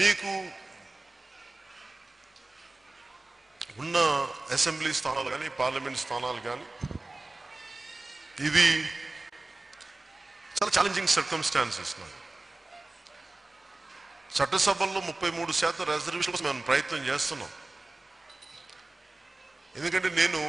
మీకు ఉన్న అసెంబ్లీ స్థానాలు కానీ పార్లమెంట్ స్థానాలు కానీ ఇది చాలా ఛాలెంజింగ్ సర్కమ్స్టాన్సెస్ నాకు చట్టసభల్లో ముప్పై మూడు శాతం రిజర్వేషన్ కోసం మనం ప్రయత్నం చేస్తున్నాం. ఎందుకంటే నేను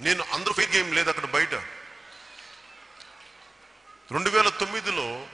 నేను అందరూ ఫేక్ గేమ్ లేదు అక్కడ బయట. రెండు వేల తొమ్మిదిలో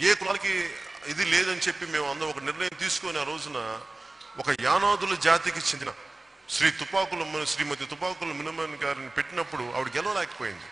ఏ కులాలకి ఇది లేదని చెప్పి మేము అందరం ఒక నిర్ణయం తీసుకొని ఆ రోజున ఒక యానాదుల జాతికి చెందిన శ్రీ తుపాకుల శ్రీమతి తుపాకుల మినమన్ గారిని పెట్టినప్పుడు ఆవిడ గెలవలేకపోయింది.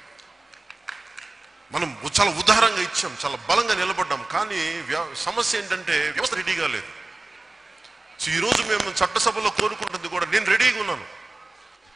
మనం చాలా ఉదారంగా ఇచ్చాం చాలా బలంగా నిలబడ్డాం కానీ వ్య- సమస్య ఏంటంటే వ్యవస్థ రెడీగా లేదు. సో ఈరోజు మేము చట్టసభలో కోరుకుంటుంది కూడా నేను రెడీగా ఉన్నాను.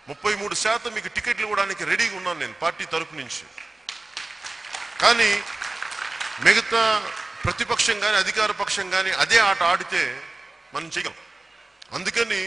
ముప్పై మూడు శాతం మీకు టికెట్లు ఇవ్వడానికి రెడీగా ఉన్నాను నేను పార్టీ తరపు నుంచి. కానీ మిగతా ప్రతిపక్షం కానీ అధికార పక్షం కానీ అదే ఆట ఆడితే మనం చేయగలం అందుకని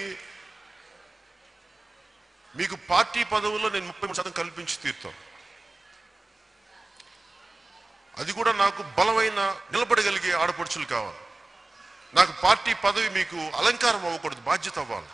మీకు పార్టీ పదవుల్లో నేను ముప్పై మూడు శాతం కల్పించి తీరుతాను. అది కూడా నాకు బలమైన నిలబడగలిగే ఆడపడుచులు కావాలి. నాకు పార్టీ పదవి మీకు అలంకారం అవ్వకూడదు బాధ్యత అవ్వాలి.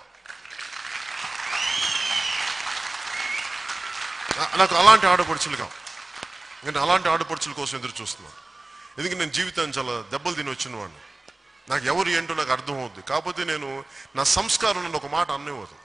నాకు అలాంటి ఆడపడుచులు కావు నేను అలాంటి ఆడపడుచుల కోసం ఎదురు చూస్తున్నాను. ఎందుకంటే నేను జీవితాన్ని చాలా దెబ్బలు తిని వచ్చిన వాడిని. నాకు ఎవరు ఏంటో నాకు అర్థం అవుద్ది కాకపోతే నేను నా సంస్కారం నన్ను ఒక మాట అన్నేవద్దు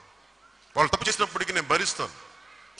వాళ్ళు తప్పు చేసినప్పటికీ నేను భరిస్తాను.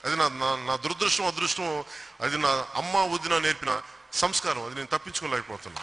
అది నా నా- నా దురదృష్టం అదృష్టం అది నా అమ్మ వదిన నేర్పిన సంస్కారం. అది నేను తప్పించుకోలేకపోతున్నా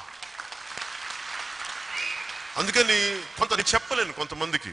అందుకని కొంత నేను చెప్పలేను కొంతమందికి.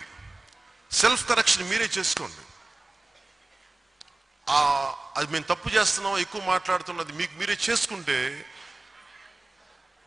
సెల్ఫ్ కరెక్షన్ మీరే చేసుకోండి. అది మేము తప్పు చేస్తున్నాం ఎక్కువ మాట్లాడుతున్నది మీకు మీరే చేసుకుంటే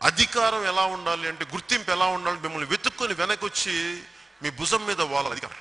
అధికారం ఎలా ఉండాలి అంటే గుర్తింపు ఎలా ఉండాలి మిమ్మల్ని వెతుక్కొని వెనకొచ్చి వచ్చి మీ భుజం మీద వాళ్ళ అధికారం.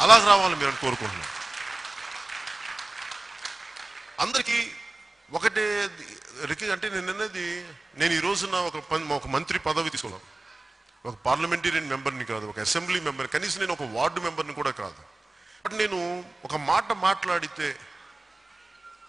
అలా రావాలి మీరు అని కోరుకుంటున్నాను అందరికీ ఒకటే రికి అంటే నేను అన్నది నేను ఈ రోజున ఒక పన్- ఒక మంత్రి పదవి తీసుకున్నాను. ఒక పార్లమెంటేరియన్ మెంబర్ని కాదు ఒక అసెంబ్లీ మెంబర్ కనీసం నేను ఒక వార్డు మెంబర్ని కూడా కాదు. బట్ నేను ఒక మాట మాట్లాడితే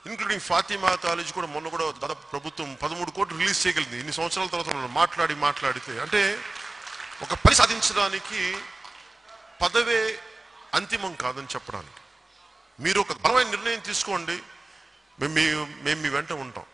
ఇంక్లూడింగ్ ఫాతిమా కాలేజ్ కూడా మొన్న కూడా దాదాపు ప్రభుత్వం పదమూడు కోట్లు రిలీజ్ చేయగలిగింది. ఇన్ని సంవత్సరాల తర్వాత మాట్లాడి మాట్లాడితే అంటే ఒక పని సాధించడానికి పదవే అంతిమం కాదని చెప్పడానికి. మీరు ఒక బలమైన నిర్ణయం తీసుకోండి. మేము మీ మేము మీ వెంట ఉంటాం.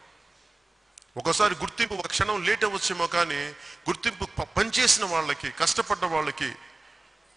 ఒకసారి గుర్తింపు ఒక క్షణం లేట్ అవ్వచ్చేమో కానీ గుర్తింపు పనిచేసిన వాళ్ళకి కష్టపడ్డ వాళ్ళకి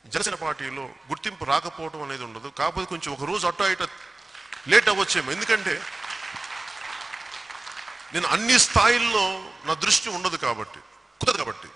జనసేన పార్టీలో గుర్తింపు రాకపోవడం అనేది ఉండదు. కాకపోతే కొంచెం ఒక రోజు అటు ఇట లేట్ అవ్వచ్చేమో. ఎందుకంటే నేను అన్ని స్థాయిల్లో నా దృష్టి ఉండదు కాబట్టి కుదరదు కాబట్టి.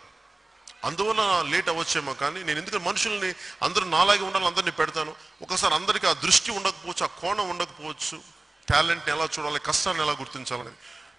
అందువల్ల లేట్ అవ్వచ్చేమో కానీ నేను ఎందుకంటే మనుషుల్ని అందరూ నాలాగే ఉండాలని అందరినీ పెడతాను? ఒకసారి అందరికీ ఆ దృష్టి ఉండకపోవచ్చు ఆ కోణం ఉండకపోవచ్చు. టాలెంట్ని ఎలా చూడాలి కష్టాన్ని ఎలా గుర్తించాలని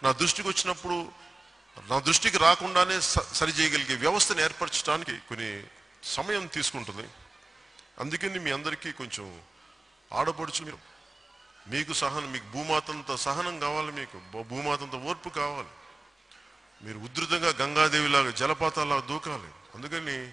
నా దృష్టికి వచ్చినప్పుడు నా దృష్టికి రాకుండానే సరి చేయగలిగే వ్యవస్థను ఏర్పరచడానికి కొన్ని సమయం తీసుకుంటుంది. అందుకని మీ అందరికీ కొంచెం ఆడపడుచు మీరు. మీకు సహనం మీకు భూమాతంత సహనం కావాలి మీకు. భూమాతంతో భూమాతంత ఓర్పు కావాలి. మీరు ఉధృతంగా గంగాదేవిలాగా జలపాతాలాగా దూకాలి. అందుకని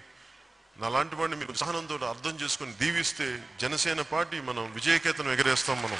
నాలాంటి వాడిని మీరు సహనంతో అర్థం చేసుకొని దీవిస్తే జనసేన పార్టీ మనం విజయకేతనం ఎగరేస్తాం మనం.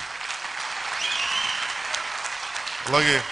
అలాగే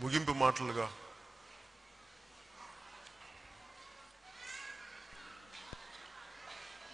ముగింపు మాటలుగా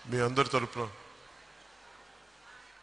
మీ అందరి తరపున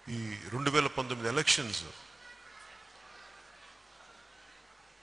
ఈ రెండు వేల పంతొమ్మిది ఎలక్షన్స్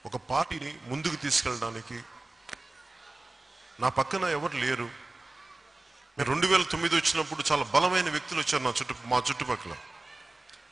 ఒక పార్టీని ముందుకు తీసుకెళ్ళడానికి నా పక్కన ఎవరు లేరు. నేను రెండు వేల తొమ్మిది వచ్చినప్పుడు చాలా బలమైన వ్యక్తులు వచ్చారు నా చుట్టు మా చుట్టుపక్కల.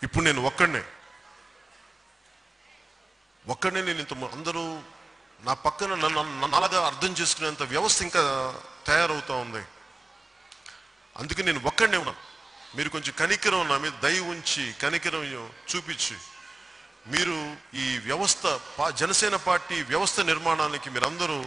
ఇప్పుడు నేను ఒక్కడనే. ఒక్కడనే నేను ఇంత అందరూ నా పక్కన నన్ను నన్ను అర్థం చేసుకునేంత వ్యవస్థ ఇంకా తయారవుతూ ఉంది. అందుకే నేను ఒక్కడనే ఉన్నాను. మీరు కొంచెం కనికరం నా మీద దయ ఉంచి కనికరం చూపించి మీరు ఈ వ్యవస్థ పా- జనసేన పార్టీ వ్యవస్థ నిర్మాణానికి మీరందరూ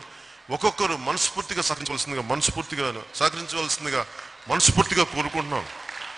ఒక్కొక్కరు మనస్ఫూర్తిగా సహకరించవలసిందిగా మనస్ఫూర్తిగా సహకరించవలసిందిగా మనస్ఫూర్తిగా కోరుకుంటున్నాను.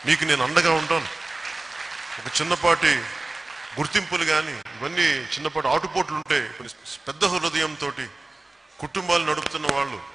మీకు నేను అండగా ఉంటాను. ఒక చిన్నపాటి గుర్తింపులు కానీ ఇవన్నీ చిన్నపాటి ఆటుపోట్లు ఉంటే కొన్ని పెద్ద హృదయంతో కుటుంబాలు నడుపుతున్న వాళ్ళు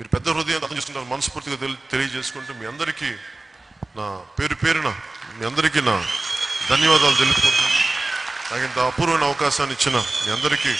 మీరు పెద్ద హృదయాన్ని అర్థం చేసుకుంటారు మనస్ఫూర్తిగా తెలి- తెలియజేసుకుంటూ మీ అందరికీ నా పేరు పేరున మీ అందరికీ నా ధన్యవాదాలు తెలుపుకుంటాను నాకు ఇంత అపూర్వమైన అవకాశాన్ని ఇచ్చిన మీ అందరికీ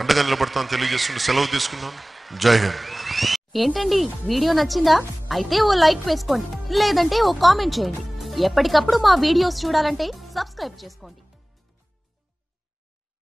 గంటగా నిలబడతాను తెలియజేసుకుంటూ సెలవు తీసుకున్నాను. జై హింద్. ఏంటండి వీడియో నచ్చిందా? అయితే ఓ లైక్ వేసుకోండి లేదంటే ఓ కామెంట్ చేయండి. ఎప్పటికప్పుడు మా వీడియోస్ చూడాలంటే సబ్స్క్రైబ్ చేసుకోండి.